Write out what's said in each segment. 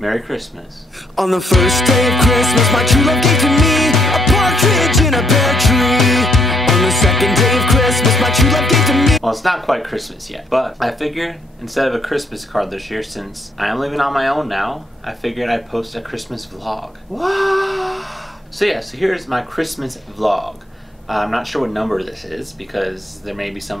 Merry Christmas. On the first day of Christmas, my true love gave to me a partridge in a pear tree. On the second day of Christmas, my true love gave to me. Well, it's not quite Christmas yet, but I figured instead of a Christmas card this year, since I am living on my own now, I figured I'd post a Christmas vlog. What? So yeah, so here's my Christmas vlog. Uh, I'm not sure what number this is because there may be some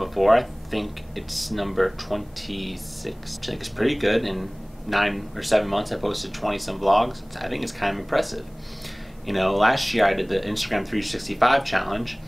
before. I think it's number 26. I think it's pretty good. In nine or seven months, I posted 20 some vlogs. I think it's kind of impressive. You know, last year I did the Instagram 365 challenge,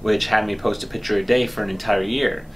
which had me post a picture a day for an entire year.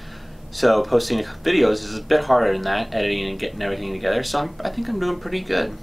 So posting videos is a bit harder than that, editing and getting everything together. So I'm, I think I'm doing pretty good.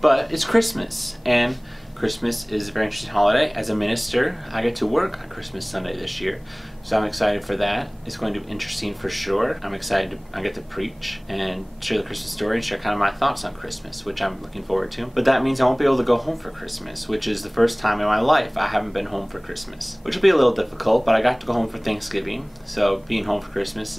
But it's Christmas, and Christmas is a very interesting holiday. As a minister, I get to work on Christmas Sunday this year, so I'm excited for that. It's going to be interesting for sure. I'm excited to I get to preach and share the Christmas story and share kind of my thoughts on Christmas, which I'm looking forward to. But that means I won't be able to go home for Christmas, which is the first time in my life I haven't been home for Christmas, which will be a little difficult, but I got to go home for Thanksgiving, so being home for Christmas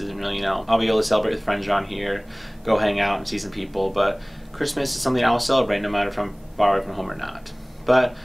isn't really, you know, I'll be able to celebrate with friends around here, go hang out and see some people, but Christmas is something I will celebrate no matter if I'm far away from home or not. But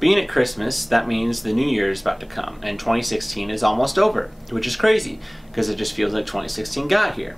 being at Christmas, that means the new year is about to come, and 2016 is almost over, which is crazy because it just feels like 2016 got here.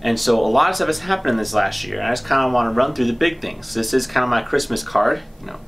And so a lot of stuff has happened in this last year, and I just kind of want to run through the big things. This is kind of my Christmas card, you know,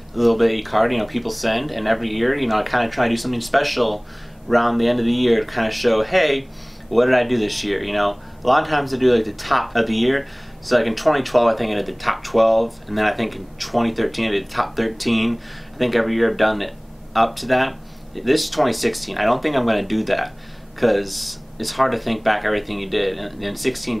a little bitty card, you know, people send, and every year, you know, I kind of try to do something special around the end of the year to kind of show, hey, what did I do this year? You know, a lot of times I do like the top of the year, so like in 2012, I think I did the top 12, and then I think in 2013 I did the top 13. I think every year I've done it up to that. This is 2016. I don't think I'm going to do that because it's hard to think back everything you did. And, and 16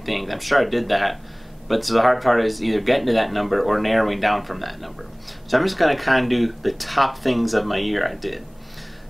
things, I'm sure I did that, but so the hard part is either getting to that number or narrowing down from that number. So I'm just going to kind of do the top things of my year I did.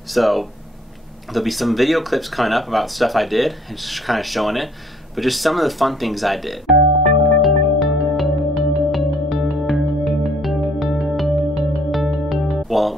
So there'll be some video clips coming up about stuff I did and just kind of showing it, but just some of the fun things I did.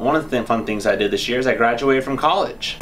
One of the fun things I did this year is I graduated from college.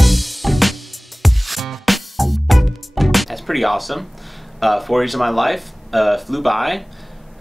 That's pretty awesome. Uh, four years of my life uh, flew by,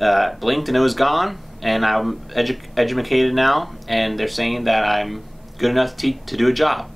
uh, blinked and it was gone, and I'm edu educated now, and they're saying that I'm good enough to, to do a job.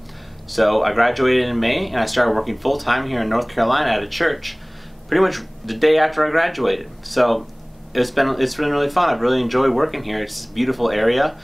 So I graduated in May, and I started working full-time here in North Carolina at a church pretty much the day after I graduated. So it's been it's been really fun. I've really enjoyed working here. It's a beautiful area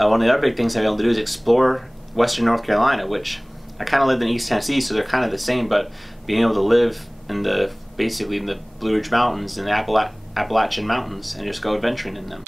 uh, one of the other big things I've been able to do is explore Western North Carolina, which I kind of lived in East Tennessee, so they're kind of the same, but being able to live in the basically in the Blue Ridge Mountains and the Appala Appalachian Mountains and just go adventuring in them.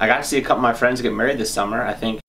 I got to see a couple of my friends get married this summer. I think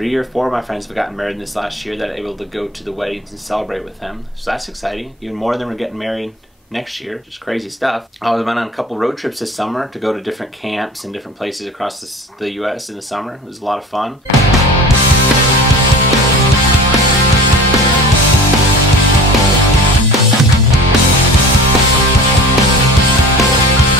three or four of my friends have gotten married in this last year that are able to go to the weddings and celebrate with them. So that's exciting. Even more of them are getting married next year. Just crazy stuff. I went on a couple road trips this summer to go to different camps and different places across the U.S. in the summer. It was a lot of fun.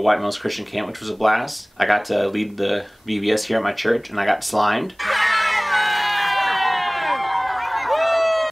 White Mills Christian Camp, which was a blast. I got to lead the VBS here at my church, and I got slimed.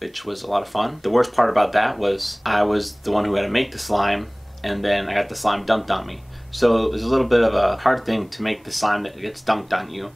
Which was a lot of fun. The worst part about that was I was the one who had to make the slime, and then I got the slime dumped on me. So it was a little bit of a hard thing to make the slime that gets dumped on you.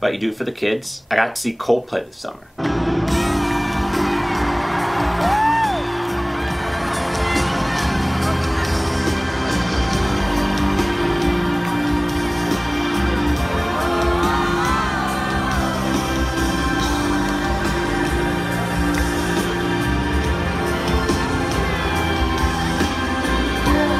But you do it for the kids. I got to see Coldplay this summer.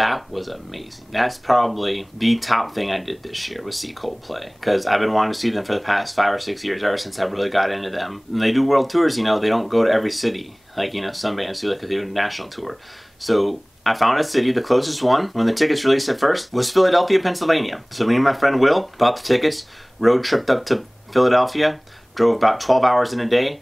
That was amazing. That's probably the top thing I did this year was see Coldplay because I've been wanting to see them for the past five or six years ever since I really got into them. And they do world tours, you know, they don't go to every city like, you know, some bands do like they do a national tour. So I found a city, the closest one, when the tickets released at first, was Philadelphia, Pennsylvania. So me and my friend Will bought the tickets, road tripped up to Philadelphia, drove about 12 hours in a day,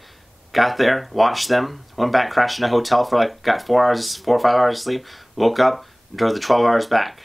got there, watched them, went back, crashed in a hotel for like, got four hours, four or five hours of sleep, woke up, drove the 12 hours back.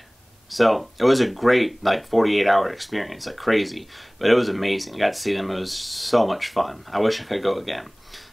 So it was a great like 48 hour experience, like crazy. But it was amazing. I got to see them. It was so much fun. I wish I could go again.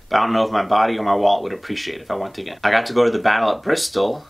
But I don't know if my body or my wallet would appreciate if I went again. I got to go to the battle at Bristol.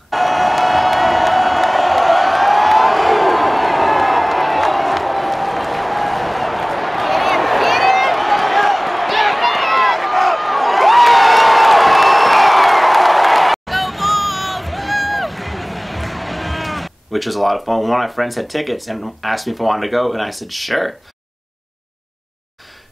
Which was a lot of fun. One of my friends had tickets and asked me if I wanted to go, and I said, sure.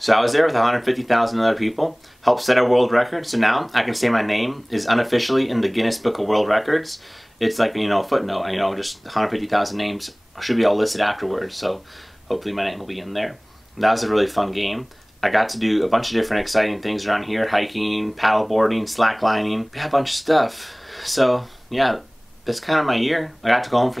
So I was there with 150,000 other people, helped set a world record. So now I can say my name is unofficially in the Guinness Book of World Records. It's like, you know, a footnote, you know, just 150,000 names should be all listed afterwards. So hopefully my name will be in there. That was a really fun game. I got to do a bunch of different exciting things around here, hiking, paddleboarding, slacklining, yeah, a bunch of stuff. So yeah, that's kind of my year. I got to go home for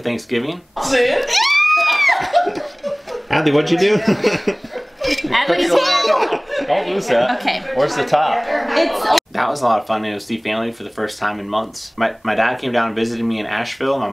Thanksgiving. See it? Andy, what'd you do? Adley's Don't lose that. Okay. Where's the top? It's That was a lot of fun. It was see family for the first time in months. My, my dad came down and visited me in Asheville.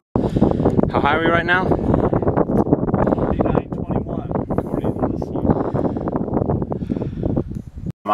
How high are we right now? 4921, according to this one.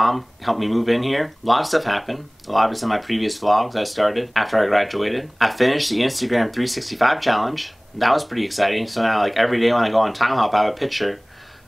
Mom helped me move in here. A lot of stuff happened. A lot of it's in my previous vlogs I started after I graduated. I finished the Instagram 365 challenge. That was pretty exciting. So now like every day when I go on Timehop I have a picture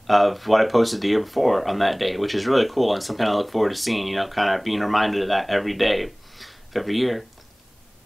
of what I posted the year before on that day, which is really cool and something I look forward to seeing, you know, kind of being reminded of that every day of every year.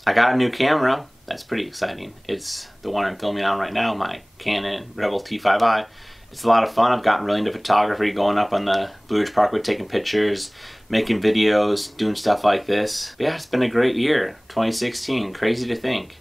I got a new camera. That's pretty exciting. It's the one I'm filming on right now, my Canon Rebel T5i. It's a lot of fun. I've gotten really into photography, going up on the Blue Ridge Parkway, taking pictures, making videos, doing stuff like this. But yeah, it's been a great year, 2016. Crazy to think.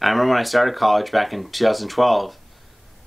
I remember when I started college back in 2012,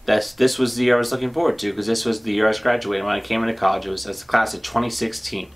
that's, this was the year I was looking forward to because this was the year I was graduating. When I came into college, it was as the class of 2016.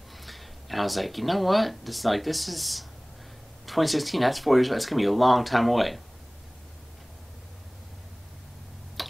And I was like, you know what? This like this is 2016. That's four years. away. It's gonna be a long time away.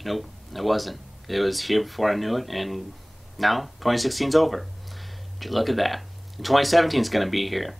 Nope, it wasn't. It was here before I knew it, and now 2016's over. Look at that? And 2017 is gonna be here.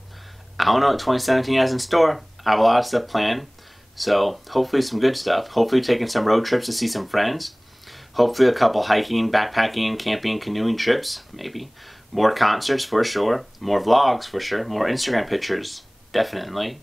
I don't know what 2017 has in store. I have a lot of stuff planned. So hopefully some good stuff. Hopefully taking some road trips to see some friends. Hopefully a couple hiking, backpacking, camping, canoeing trips, maybe. More concerts for sure. More vlogs for sure. More Instagram pictures, definitely.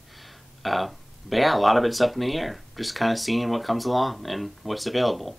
Uh, but yeah, a lot of it's up in the air. Just kind of seeing what comes along and what's available.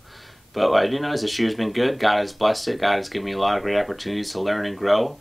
But what I do know is this year's been good. God has blessed it. God has given me a lot of great opportunities to learn and grow.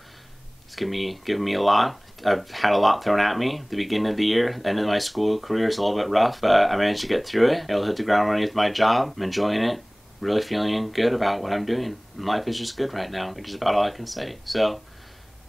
It's given me given me a lot. I've had a lot thrown at me. The beginning of the year, the end of my school career is a little bit rough, but I managed to get through it. To hit the ground running with my job. I'm enjoying it. Really feeling good about what I'm doing. And life is just good right now, which is about all I can say. So,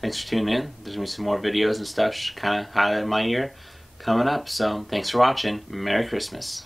thanks for tuning in. There's gonna be some more videos and stuff kind of highlighting my year coming up. So, thanks for watching. Merry Christmas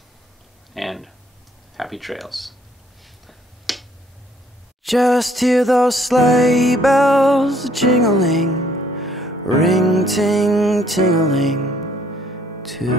and happy trails. Just hear those sleigh bells jingling, ring ting tingling too.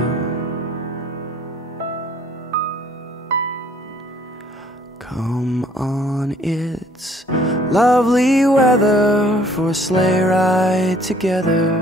Come on, it's lovely weather for a sleigh ride together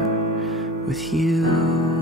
with you.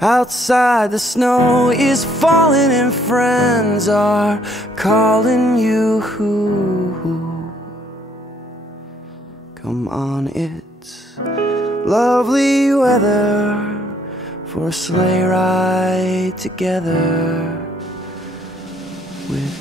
Outside the snow is falling and friends are calling you. Come on, it's lovely weather for a sleigh ride together with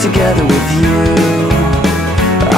together with you.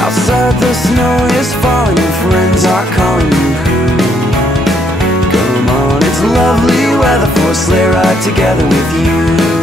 Outside the snow is falling and friends are calling you. Come on, it's lovely weather for a sleigh ride together with you.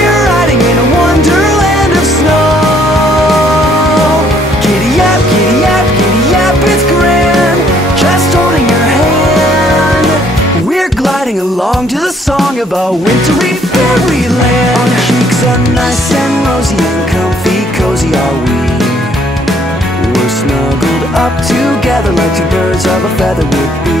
A feather would be.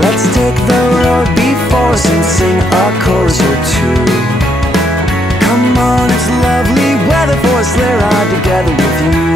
Let's take the road before us and sing a chorus or two. Come on, it's lovely weather for a sleigh ride together with you.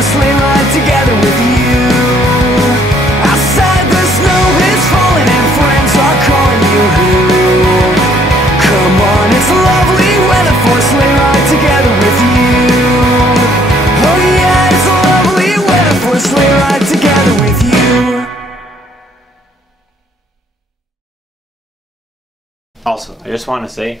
Also, I just want to say,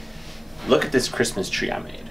look at this Christmas tree I made.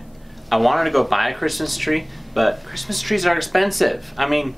I wanted to go buy a Christmas tree, but Christmas trees are expensive. I mean,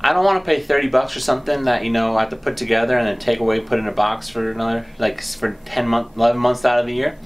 I don't want to pay 30 bucks for something that, you know, I have to put together and then take away, put in a box for another, like for 10 months, 11 months out of the year.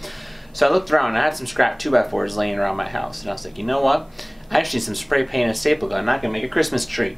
So I looked around and I had some scrap 2x4s laying around my house. And I was like, you know what? I actually need some spray paint and a staple gun and I can make a Christmas tree.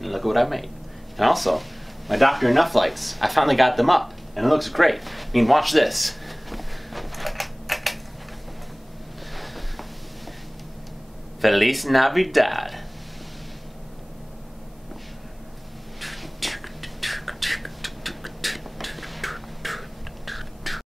And look at what I made. And also, my Dr. Enough lights. I finally got them up and it looks great. I mean, watch this. Feliz Navidad.